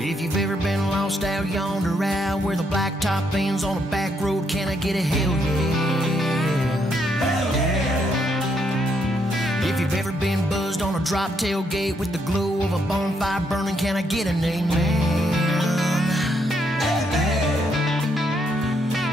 If you've ever been lost out yonder, out where the blacktop ends on a back road, can I get a hell yeah? Hell yeah! If you've ever been buzzed on a drop tailgate with the glow of a bonfire burning, can I get an amen?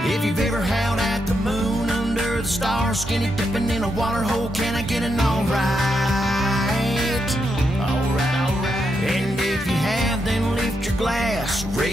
If you've ever howled at the moon under the stars, skinny dipping in a water hole, can I get an? Alright,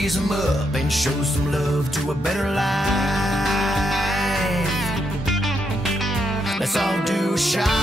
raise 'em up, and show some love to a better life. Let's all do a shot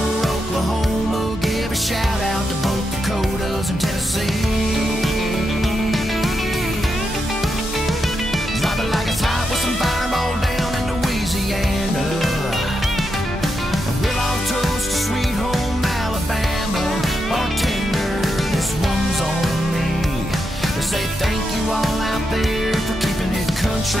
thank you all out there for keeping it country.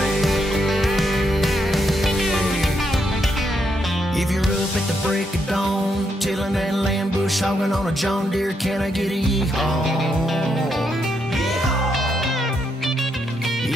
If you're up at the break of dawn, tilling that land bush, hogging on a John Deere, can I get a yeehaw?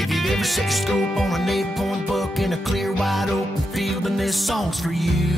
If you've ever set your scope on an eight point buck in a clear, wide open field, then this song's for you.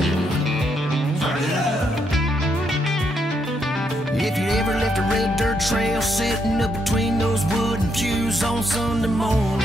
If you ever left a red dirt trail sitting up between pews on Sunday morning,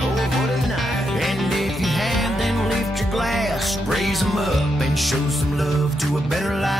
Lord, what a night. And if you have, then lift your glass, raise 'em up, and show some love to a better life.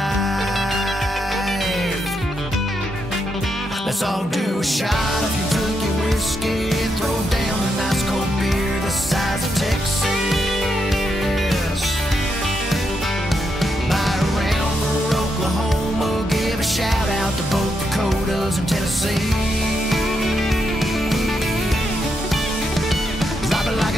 Let's all do a shot took your whiskey,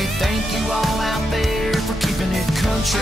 say thank you all out there for keeping it country.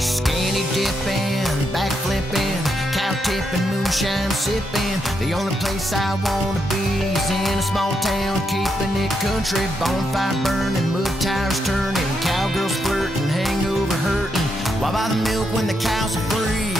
Skinny dipping, back flipping, cow tipping, moonshine sipping. The only place I wanna be is in a small town, keeping it country. Bonfire burning, mud tires turning, cowgirls flirting, hangover hurting. While by the milk when the cows are free.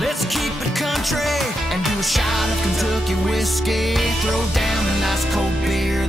Let's keep it country and do a shot of Kentucky whiskey. Throw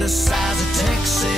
the size of Texas.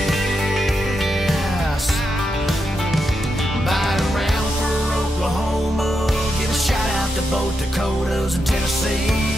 Buy a round for Oklahoma. Give a shout out to both Dakotas and Tennessee.